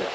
Yeah,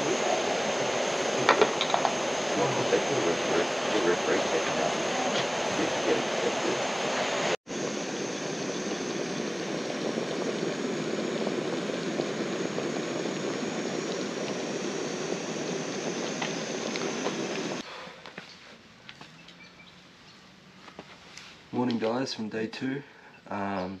Morning guys from day two. Um,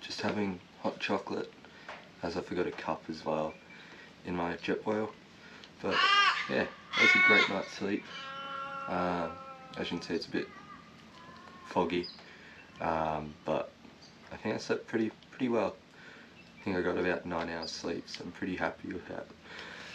just having hot chocolate as I forgot a cup as well in my Jetboil. But yeah, it was a great night's sleep. Um, as you can see it's a bit foggy. Um, but I think I slept pretty pretty well. I think I got about nine hours sleep so I'm pretty happy with that.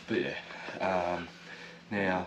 But yeah, um, now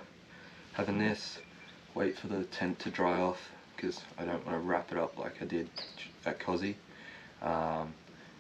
having this, wait for the tent to dry off because I don't want to wrap it up like I did at Cozzy. Um,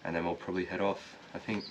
and then we'll probably head off. I think,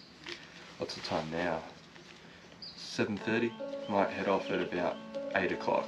what's the time now? 7.30? Might head off at about 8 o'clock.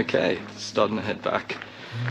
Okay, starting to head back.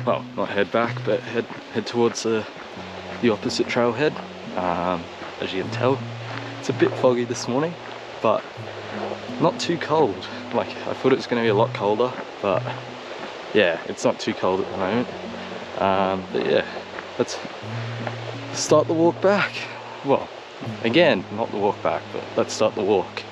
Well, not head back, but head head towards the the opposite trailhead. Um, as you can tell, it's a bit foggy this morning, but not too cold. Like I thought it was going to be a lot colder, but yeah, it's not too cold at the moment. Um, but yeah, let's start the walk back. Well, again, not the walk back, but let's start the walk.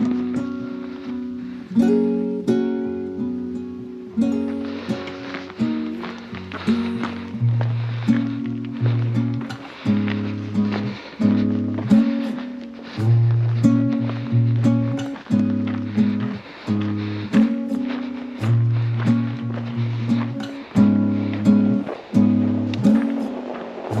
Hey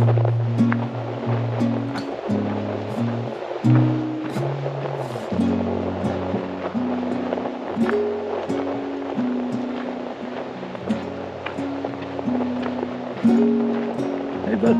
bud.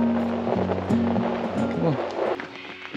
Come on.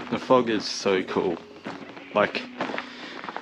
The fog is so cool. Like,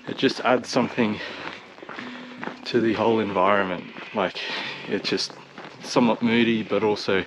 it just adds something to the whole environment. Like, it's just somewhat moody, but also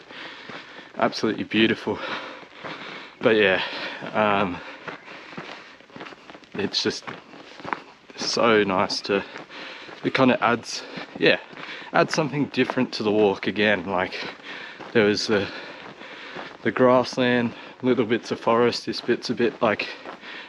absolutely beautiful. But yeah, um, it's just so nice to, it kind of adds, yeah, adds something different to the walk again. Like, there was the the grassland, little bits of forest. This bit's a bit like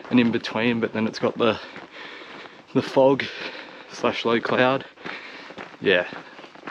an in between, but then it's got the the fog slash low cloud. Yeah,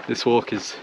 this walk is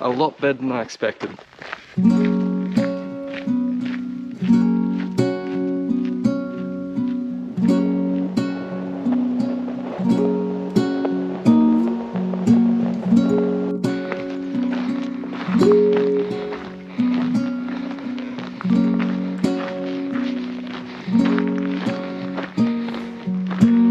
a lot better than I expected.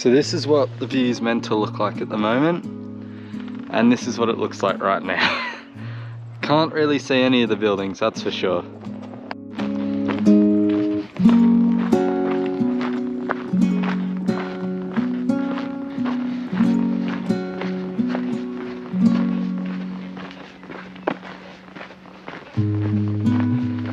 So this is what the view is meant to look like at the moment. And this is what it looks like right now. Can't really see any of the buildings, that's for sure.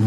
Hey.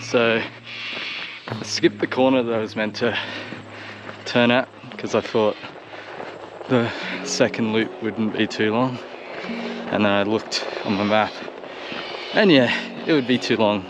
So, I skipped the corner that I was meant to turn at because I thought the second loop wouldn't be too long. And then I looked on my map and yeah, it would be too long.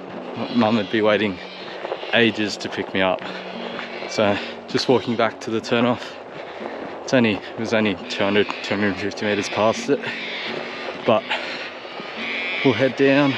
Mum would be waiting ages to pick me up. So, just walking back to the turnoff. It's only, it was only 200, 250 meters past it. But we'll head down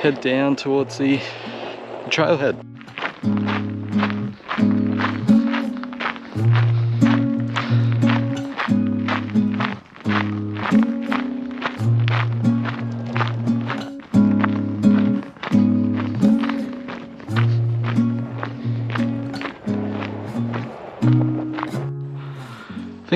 head down towards the trailhead.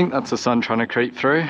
Think that's the sun trying to creep through.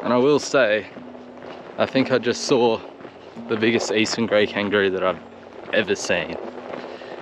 And I will say, I think I just saw the biggest eastern grey kangaroo that I've ever seen.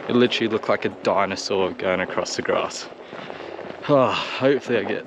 It literally looked like a dinosaur going across the grass. Oh, hopefully I get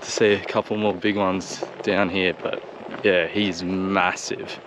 to see a couple more big ones down here, but yeah, he's massive.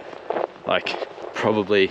Like probably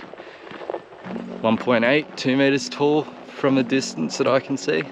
1.8, 2 meters tall from a distance that I can see.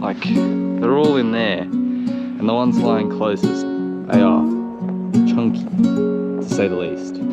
Like, they're all in there, and the ones lying closest, they are chunky, to say the least.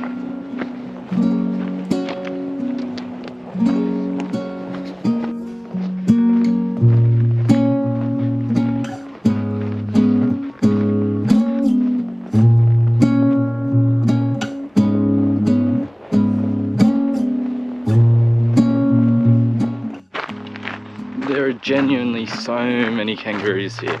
Genuinely so many kangaroos here.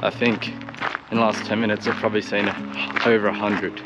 I think in the last 10 minutes I've probably seen over hundred.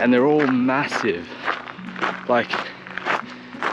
And they're all massive. Like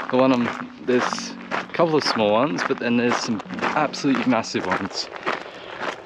the one I'm there's a couple of small ones but then there's some absolutely massive ones.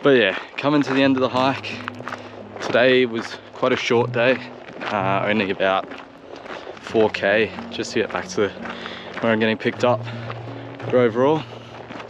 But yeah coming to the end of the hike. Today was quite a short day uh, only about 4k just to get back to where I'm getting picked up. But overall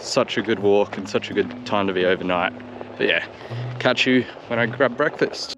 such a good walk and such a good time to be overnight but yeah, catch you when I grab breakfast.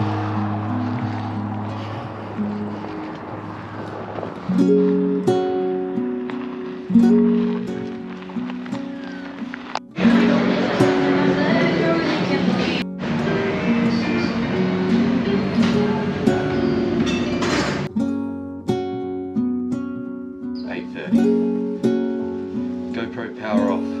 GoPro power off.